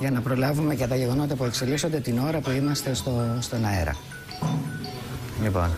για να προλάβουμε και τα γεγονότα που εξελίσσονται την ώρα που είμαστε στο, στον αέρα. Λοιπόν,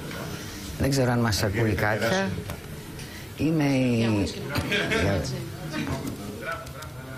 δεν ξέρω αν μας ακούει κάποια. Είμαι η...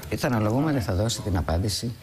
Η δεν θα δώσει την απάντηση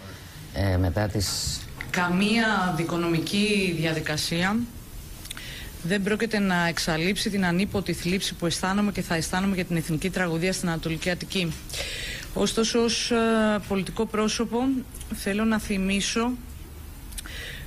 ε, μετά τις... Καμία δικονομική διαδικασία δεν πρόκειται να εξαλείψει την ανίποτη θλίψη που αισθάνομαι και θα αισθάνομαι για την εθνική τραγωδία στην Ανατολική Αττική. Ωστόσο, ως ε, πολιτικό πρόσωπο θέλω να θυμίσω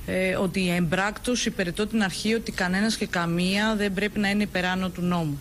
ε, ότι εμπράκτος υπηρετώ την αρχή ότι κανένας και καμία δεν πρέπει να είναι υπεράνω του νόμου.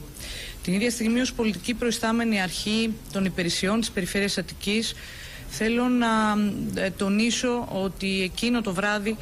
Την ίδια στιγμή ως πολιτική προϊστάμενη αρχή των υπηρεσιών της Περιφέρειας Αττικής θέλω να ε, τονίσω ότι εκείνο το βράδυ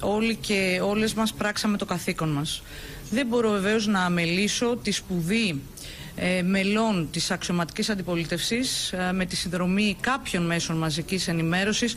όλοι και όλες μας πράξαμε το καθήκον μας. Δεν μπορώ βεβαίως να αμελήσω τη σπουδή ε, μελών της αξιωματικής αντιπολίτευσης ε, με τη συνδρομή κάποιων μέσων μαζικής ενημέρωσης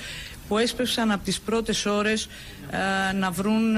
που έσπευσαν από τις πρώτες ώρες ε, να βρουν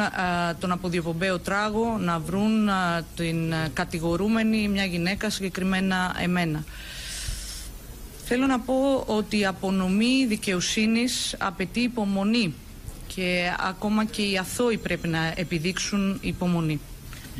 τον αποδιοπομπαίο τράγο, να βρουν την κατηγορούμενη μια γυναίκα, συγκεκριμένα εμένα. Θέλω να πω ότι η απονομή δικαιοσύνης απαιτεί υπομονή και ακόμα και οι αθώοι πρέπει να επιδείξουν υπομονή.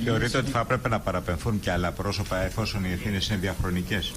Θεωρείτε ότι θα έπρεπε να παραπεμφούν και άλλα πρόσωπα εφόσον οι ευθύνες είναι διαχρονικές;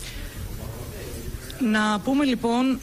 Να πούμε λοιπόν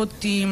ότι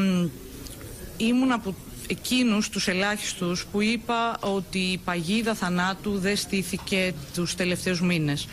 ήμουν από εκείνους τους ελάχιστους που είπα ότι η παγίδα θανάτου δεν στήθηκε τους τελευταίους μήνες.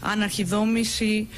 Αναρχιδόμηση,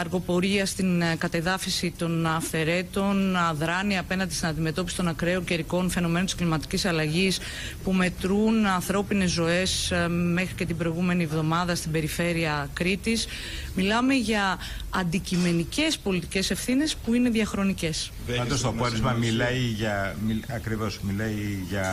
αργοπορία στην ε, κατεδάφιση των αυθαιρέτων, αδράνεια απέναντι στην αντιμετώπιση των ακραίων καιρικών φαινομένων της κλιματικής αλλαγής που μετρούν ανθρώπινες ζωές ε, μέχρι και την προηγούμενη εβδομάδα στην περιφέρεια Κρήτης. Μιλάμε για αντικειμενικές πολιτικές ευθύνες που είναι διαχρονικές. Πάντως το πόρισμα μιλάει για, ακριβώς, μιλάει για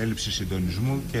έλλειψη συντονισμού και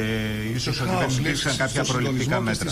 ίσως ότι δεν υπήρξαν κάποια προληπτικά μέτρα.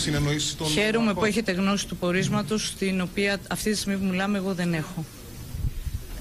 Χαίρομαι που έχετε γνώση του πορίσματος, την οποία αυτή τη στιγμή που μιλάμε εγώ δεν έχω.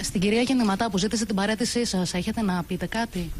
Στην κυρία Γεννηματά που ζήτησε την παρέτησή σας, έχετε να πείτε κάτι;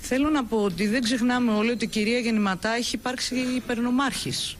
Θέλω να πω ότι δεν ξεχνάμε όλοι ότι η κυρία Γεννηματά έχει υπάρξει υπερνομάρχης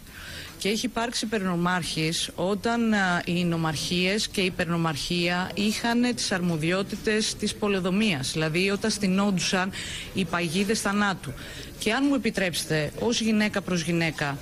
και έχει υπάρξει υπερνομάρχης όταν οι νομαρχίες και η υπερνομαρχία είχαν τις αρμοδιότητες της πολεδομίας, δηλαδή όταν στηνόντουσαν οι παγίδες θανάτου. Και αν μου επιτρέψετε, ως γυναίκα προς γυναίκα,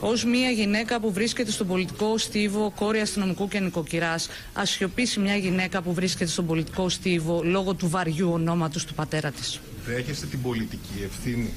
ως μια γυναίκα που βρίσκεται στον πολιτικό στίβο κόρη αστυνομικού και νοικοκυράς, ασιωπήσει μια γυναίκα που βρίσκεται στον πολιτικό στίβο λόγω του βαριού ονόματος του πατέρα της. Δέχεστε την πολιτική ευθύνη;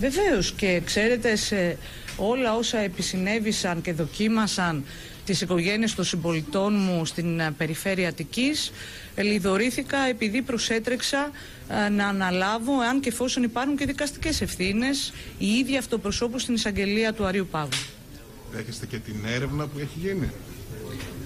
Βεβαίως και ξέρετε σε όλα όσα επισυνέβησαν και δοκίμασαν τις οικογένειες των συμπολιτών μου στην ε, περιφέρεια Αττικής λιδωρήθηκα επειδή προσέτρεξα ε, να αναλάβω αν και εφόσον υπάρχουν και δικαστικές ευθύνες η ίδια αυτοπροσώπους στην εισαγγελία του Αρίου Πάγου. Δέχεστε και την έρευνα που έχει γίνει;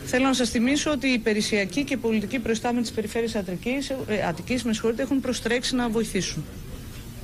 Θέλω να σας θυμίσω ότι οι υπηρεσιακοί και οι πολιτικοί προϊστάμενοι της περιφέρειας Αττικής, ε, Αττικής με έχουν προστρέξει να βοηθήσουν.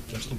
Και στον